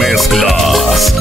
mezclas.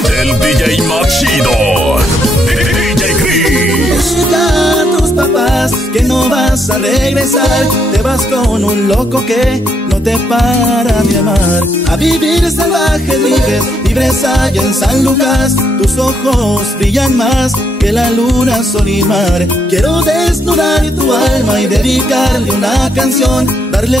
El DJ Machido. DJ Chris. a tus papás que no vas a regresar. Te vas con un loco que no te para de amar. A vivir salvajes, libres, libres allá en San Lucas. Tus ojos brillan más que la luna, sol y mar. Quiero desnudar tu alma y dedicarle una canción. Darle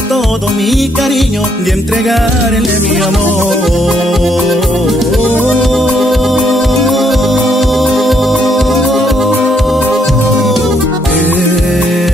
todo mi cariño y entregarle mi amor.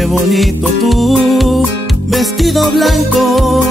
Bonito tu vestido blanco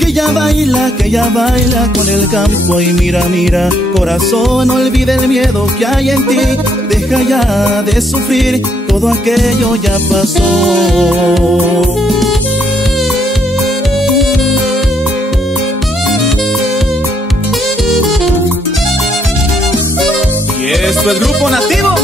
que ya baila, que ya baila con el campo y mira, mira, corazón, no olvide el miedo que hay en ti, deja ya de sufrir, todo aquello ya pasó. Esto es Grupo Nativo.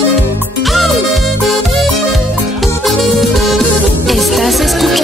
Estás escuchando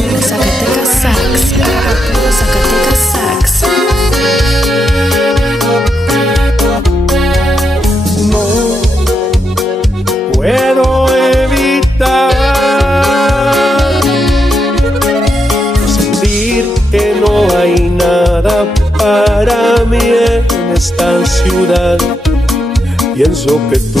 Pienso que tú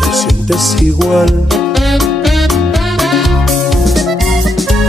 te sientes igual.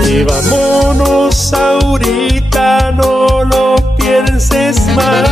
Y vámonos ahorita, no lo pienses más.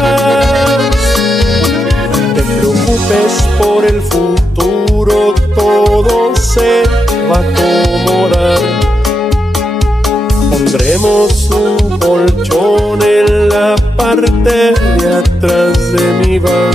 Te preocupes por el futuro, todo se va a acomodar. Pondremos un colchón de atrás de mi van.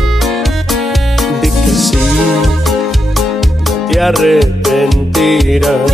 Di que sí, te arrepentirás.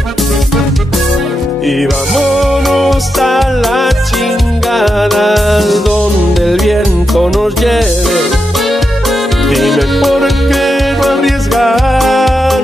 Y vámonos a la chingada donde el viento nos lleve. Dime por qué no arriesgar.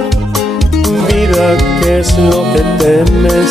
Vida, ¿qué es lo que temes?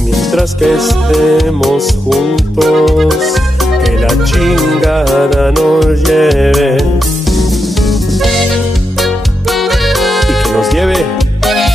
Mientras que estemos juntos, que la chingada nos lleve. Y que nos lleve,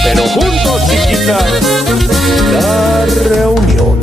pero juntos, chiquita. La reunión.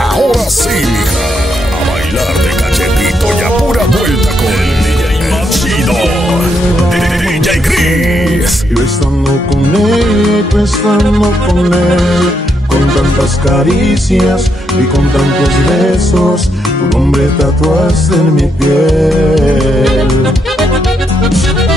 Ahora sí, mija. A bailar de cachetito y a pura vuelta con el DJ Machido. DJ Chris. Yo estando con él, tú estando con él, con tantas caricias y con tantos besos, tu nombre tatuaste en mi piel.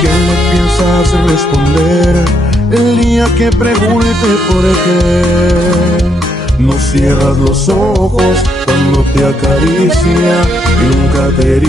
¿Qué me piensas responder el día que pregunte por qué? No cierras los ojos cuando te acaricia y nunca te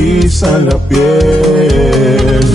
la piel.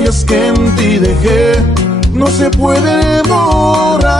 Huellas que en ti dejé no se pueden borrar.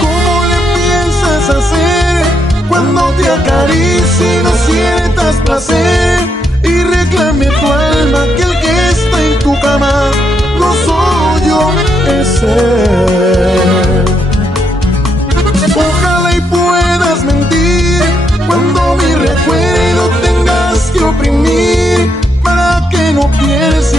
¿Cómo le piensas hacer cuando te acaricie y no sientas placer? Y reclame tu alma que el que está en tu cama no soy yo, es él.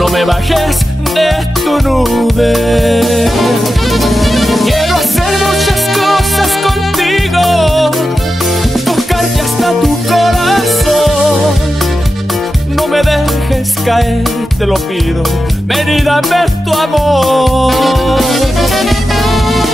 No me bajes de tu nube. Quiero hacer muchas cosas contigo, tocarte hasta tu corazón. No me dejes caer, te lo pido, ven y dame tu amor.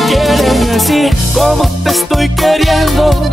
Quiéreme así como te estoy queriendo,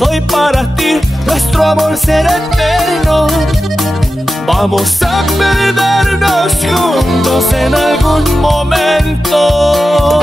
soy para ti, nuestro amor será eterno. Vamos a perdernos juntos en algún momento.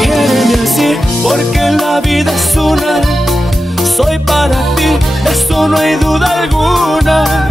Quiéreme así, porque la vida es una. Soy para ti, eso no hay duda alguna.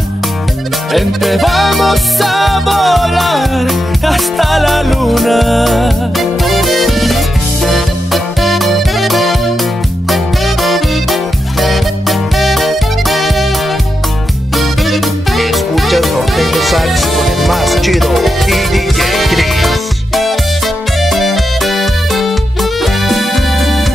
Vente, vamos a volar hasta la luna.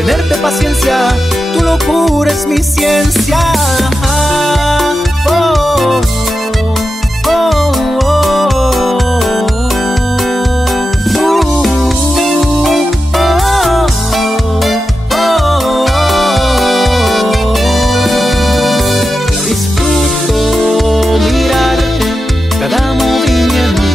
Tenerte paciencia, tu locura es mi ciencia.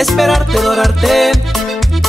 Esperarte, adorarte,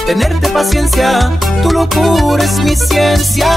tenerte paciencia, tu locura es mi ciencia.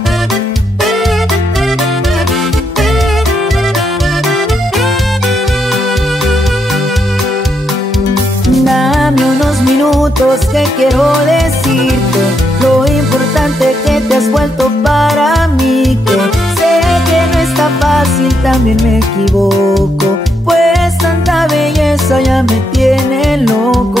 Minutos que quiero decirte lo importante que te has vuelto para mí. Que sé que no está fácil, también me equivoco, pues tanta belleza ya me tiene loco.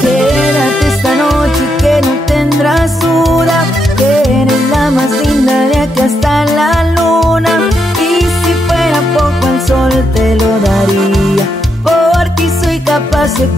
Quédate esta noche que no tendrás duda, que eres la más linda de aquí hasta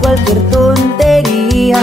cualquier tontería.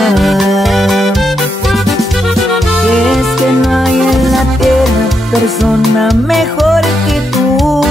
Y es que no hay en la tierra persona mejor que tú.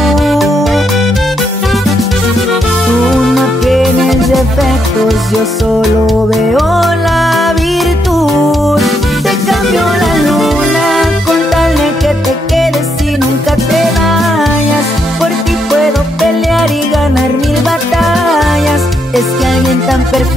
Tú no tienes defectos, yo solo veo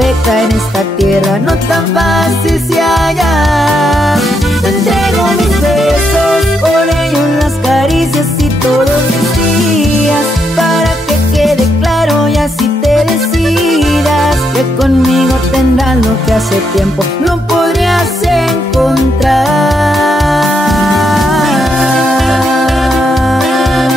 en esta tierra no tan fácil se halla. Te entrego mis besos, por ellos las caricias y todos mis días. Para que quede claro y así te decidas que conmigo tendrás lo que hace tiempo no podrías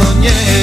tanto soñé.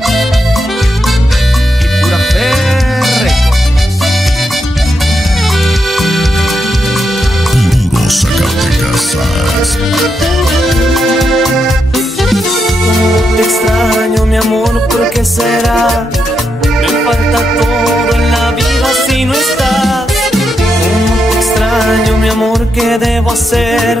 Te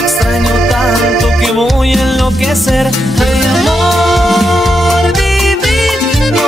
extraño tanto que voy a enloquecer. Ay amor divino,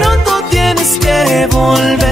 pronto tienes que volver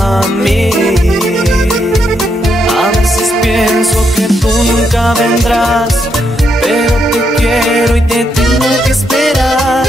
a mí. A veces pienso que tú nunca vendrás, pero te quiero y te tengo que esperar.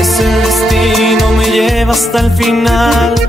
Ese destino me lleva hasta el final,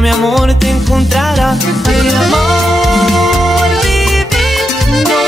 mi amor te encontrará. Ay, amor divino,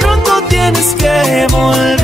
pronto tienes que volver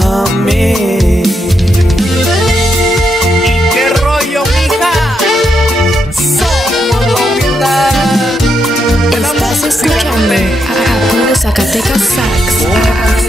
a mí. ¿Y qué rollo, mija? La Estás escuchando a, a Puro Zacatecas Sax.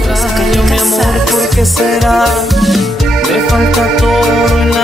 Mi Zacatecas amor, ¿por Sax. qué será? Me falta todo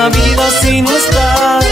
vida si no estás.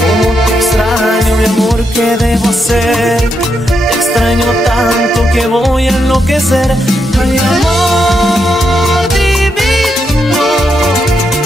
Como te extraño, mi amor, ¿qué debo hacer? Te extraño tanto que voy a enloquecer. Ay, amor divino,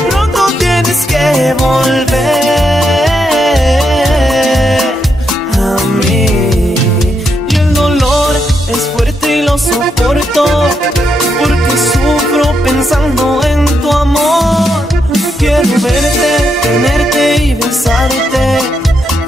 pronto tienes que volver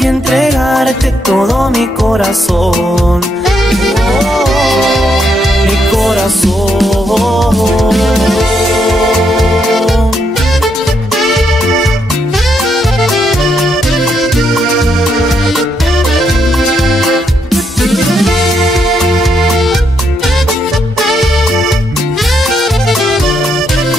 y entregarte todo mi corazón.